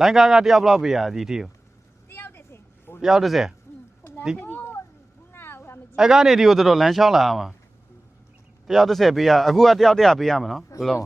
လိုင်းကားကတယောက်ဘယ်လောက်ပေးရဒီထီကိုတယောက်တစ်စင်တယောက်တစ်စက်ဒီနာဟာမကြည့်အဲ့ကနေဒီကိုတော်တော်လမ်းလျှောက်လာအောင်တယောက်တစ်စက်ပေးရအခုကတယောက်တရာပေးရမှာနော်ဘယ်လို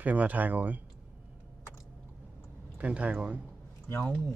ဖင်မထိုင်ကုန်ဖင်ထိုင်ကုန်ညောင်းမှု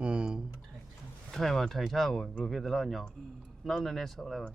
อืมထိုင်ထိုင်ထိုင်မှာထိုင်ချကုန်ဘယ်လိုဖြစ်သလဲညောင်းနောက်နည်းနည်းဆောက်လိုက်ပါ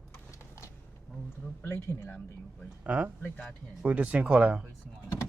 ဟိုသူတို့ပလိတ်ထင်နေလားမသိဘူးကိုယ်ဟမ်ပလိတ်ကားထင်ကိုယ်တစ်စင်ခေါ်လိုက်အောင်ကိုယ်စင်ခေါ်လိုက်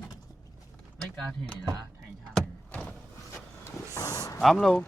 ပလိတ်ကားထင်နေလားထိုင်ထားတယ်အားမလို့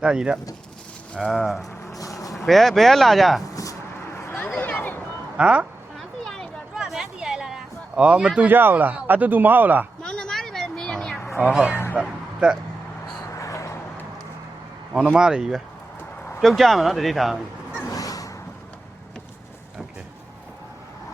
တက်ညီတက်အာဘယ်ဘယ်လာကြနားစီရတယ်ဟမ်နားစီရတယ်တော့တော့ဗန်းစီရလာတာအော်မတူကြဘူးလားအတူတူမဟုတ်လားမောင်နှမတွေပဲနေရနေရအော်ဟုတ်တက်တက်မောင်နှမတွေကြီးပဲပြုတ်ကြမယ်နော်တတိထား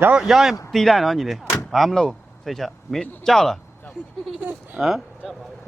ရောက်ရောက်ရင်တီးလိုက်နော်ညီလေးဘာမလို့စိတ်ချမင်းကြောက်လား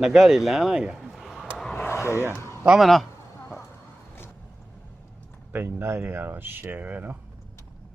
ဟမ်ငကတွေလမ်းလိုက်ရရှယ်ရသွားမယ်နော်တိန်လိုက်တွေကတော့ရှယ်ပဲနော်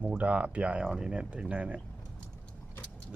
မူတာအပြာရောင်နေနဲ့တိန်လိုက်နဲ့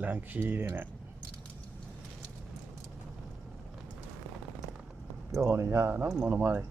လန်ခီးတွေနဲ့ပြောနေကြနော်မောင်နှမတွေ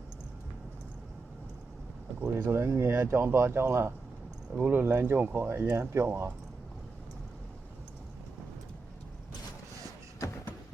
အကိုတွေဆိုလည်းငယ်အကြောင်းသွားအကြောင်းလာ အခုလိုလမ်းကြုံခေါ်အရန်ပြောပါ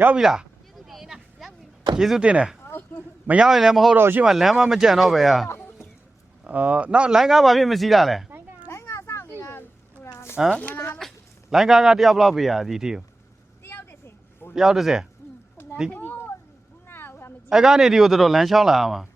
ရောက်ပြီလားကျေးဇူးတင်တာရောက်ပြီကျေးဇူးတင်တယ်မရောက်ရင်လည်းမဟုတ်တော့ရှေ့မှာလမ်းမမကြံတော့ပဲဟာအော်နောက်လိုင်းကားဘာဖြစ်မစည်းလာလဲလိုင်းကလိုင်းကစောင့်နေတာဟိုလားဟမ်မလားလို့လိုင်းကားကတယောက်ဘယ်လောက်ပေးရဒီထီကိုတယောက်တစ်စင်တယောက်တစ်စက်ဒီဒီနာဟာမကြည့်အဲ့ကနေဒီကိုတော်တော်လမ်းလျှောက်လာအောင်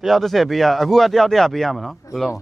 တယောက်တစ်စက်ပေးရအခုကတယောက်တရာပေးရမှာနော်ဘယ်လို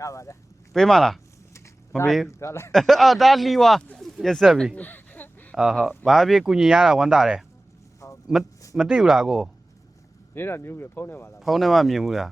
ရပါလားပေးမလားမပေးဘူးဒါလားအော်ဒါလီဝါရက်ဆက်ပြီအော်ဟုတ်ဘာဖြစ်ကုညီရတာဝန်တာတယ်မမသိဘူးလားကိုနေတော့မျိုးပြဖုန်းထဲမှာလားဖုန်းထဲမှာမြင်ဘူးလား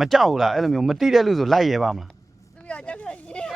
မကြောက်ဘူးလားအဲ့လိုမျိုးမတိတဲ့လူဆိုလိုက်ရဲပါမလားသူပြောကြောက်ချက်ရေးရတယ်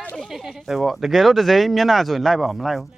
အဲ့ပေါ့တကယ်လို့တစ်စိမ်းမျက်နှာဆိုရင်လိုက်ပါမလိုက်ဘူး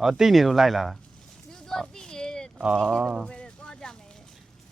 အော်တိနေလို့လိုက်လာတာလူတော့တိတယ်အော်တော့ကြမယ်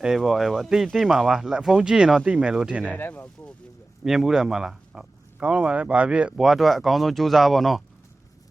အေးပေါ့အေးပေါ့တိတိမှာပါဖုန်းကြည့်ရင်တော့တိမယ်လို့ထင်တယ်တိုင်းမှာကိုယ့်ကိုပြောပြ မြင်ဘူးတယ်မလားဟုတ်ကောင်းတော့ပါလေဘာဖြစ်ဘွားတော့အကောင်းဆုံးစူးစမ်းပါတော့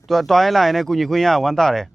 သူကတွိုင်းလာရင်လည်းကုညီခွင့်ရဝမ်းတာတယ်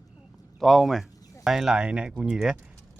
တွားအောင်မယ်တွိုင်းလာရင်လည်းကုညီတယ်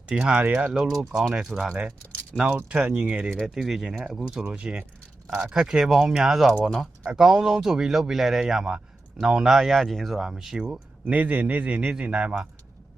ဒီဟာတွေကလှုပ်လို့ကောင်းတယ်ဆိုတာလဲနောက်ထပ်ညီငယ်တွေလည်းသိသိချင်းတယ်အခုဆိုလို့ရှိရင်အခက်ခဲပေါင်းများစွာပေါ့နော်အကောင်းဆုံးဆိုပြီးလှုပ်ပေးလိုက်တဲ့အရာမှာနောင်တရခြင်းဆိုတာမရှိဘူးနေ့စဉ်နေ့စဉ်နေ့စဉ်တိုင်းမှာ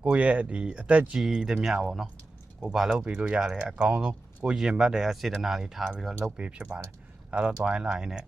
ကိုယ့်ရဲ့ဒီအသက်ကြီးသမျှပေါ့နော်ကိုဘာလုပ်ပေးလို့ရတယ်အကောင်းဆုံးကိုရင်ဘတ်တဲ့စေတနာလေးထားပြီးတော့လုပ်ပေးဖြစ်ပါတယ် အဲ့တော့တွိုင်းလာရင်လည်း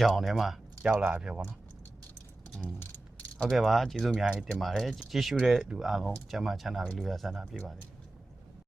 ကြောင်ထဲမှာရောက်လာဖြစ်ပေါ့နော်။อืมဟုတ်ကဲ့ပါကျေးဇူးအများကြီးတင်ပါတယ်။ကြည့်ရှုတဲ့လူအားလုံးကျမ်းမာချမ်းသာပြီးလူရဆန္ဒပြပါစေ။